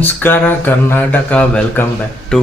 ನಮಸ್ಕಾರ Karnataka. Welcome back to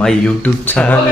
my YouTube channel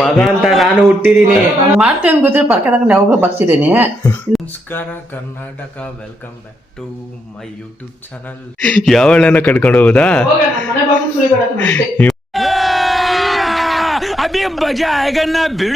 ಮಗ ಅಂತ ನಾನು ಹುಟ್ಟಿದೀನಿ. ಮಾಡ್ತೇನೆ ಗೊತ್ತಿಲ್ಲ ಪರ್ಕದಾಗ ಯಾವಾಗ ಬರ್ತಿದ್ದೀನಿ. ನಮಸ್ಕಾರ Karnataka. Welcome back to my YouTube channel ಯಾವಳನ್ನ ಕಟ್ಕೊಂಡು ಹೋಗುದಾ?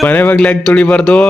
ಮನೆ ಬಾಗ್ಲಾಗ ತುಳಿಬಾರ್ದು.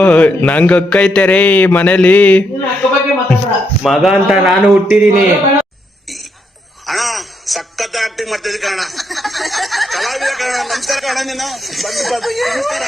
ನಂಗೆ ಅಕ್ಕೈತೆ ರೀ ಮನೇಲಿ. ಮಗ ಅಂತ ನಾನು ಹುಟ್ಟಿದೀನಿ. ಸಖತ್ ಆಕ್ಟಿಂಗ್ ಮಾಡ್ತಿದ್ದೆ ಕಣ ಕಲಾವಿದ ಕಣ ನಮಸ್ಕಾರ ಕಣ ನೀನು ಬಂದು ಬಂದು ನಮಸ್ಕಾರ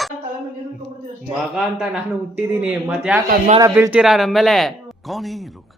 ಮಗ ಅಂತ ನಾನು ಹುಟ್ಟಿದೀನಿ ಮತ್ ಯಾಕೆ ಅನುಮಾನ ಬೀಳ್ತೀರಾ ನಮ್ಮೇಲೆ कौन है ये लोग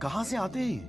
कहाँ से आते हैं ये?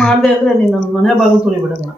ಮಾಡ್ದೆ ಅಂದ್ರೆ ನೀನ್ ನನ್ನ ಮನೆ ಬಾಗಿಲು ತುಳಿ ಬಿಡಲ್ಲ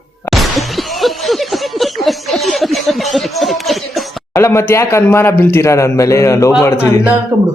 ಅಲ್ಲ ಮತ್ ಯಾಕೆ ಅನುಮಾನ ಬೀಳ್ತೀರಾ ನನ್ ಮೇಲೆ ಲವ್ ಮಾಡ್ತಿದೀನಿ ಅನ್ಕೊಂಬಿಡು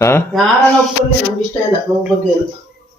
ಹಾ ಯಾರನ್ನ ಒಪ್ಕೊಳ್ಳಿ ನಮ್ಗೆ ಇಷ್ಟ ಇಲ್ಲ ನೋವು ಬಗ್ಗೆ ಎಲ್ಲ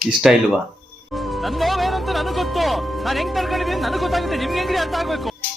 ಇಷ್ಟ ಇಲ್ವಾ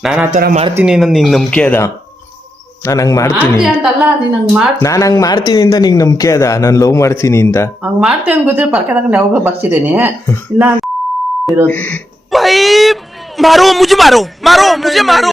ನಾನು ಆತರ ಮಾಡ್ತೀನಿ ಅನ್ನೋದು ನಿಂಗೆ ನಂಬಿಕೆ ಅದ? ನಾನು ಹಂಗ್ ಮಾಡ್ತೀನಿ. ಮಾಡ್ತೀಯ ಅಂತಲ್ಲ ನೀನ್ ಹಂಗ್ ಮಾಡ್ ನಾನು ಹಂಗ್ ಮಾಡ್ತೀನಿ ಅಂತ ನಿಂಗೆ ನಂಬಿಕೆ ಅದ? ನಾನು ಲವ್ ಮಾಡ್ತೀನಿ ಅಂತ. ಹಂಗ್ ಮಾಡ್ತೇನೆ ಗೊತ್ತಿಲ್ಲ ಪರ್ಕದಾಗ ಯಾವಾಗ ಬರ್ಸಿದ್ದೀನಿ. ಇಲ್ಲ ಅಂತ ಮಾರು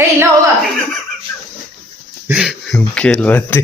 ಏ ಇಲ್ಲ ಹೋಗ ನಂಬಿಕೆ ಇಲ್ವಂತೆ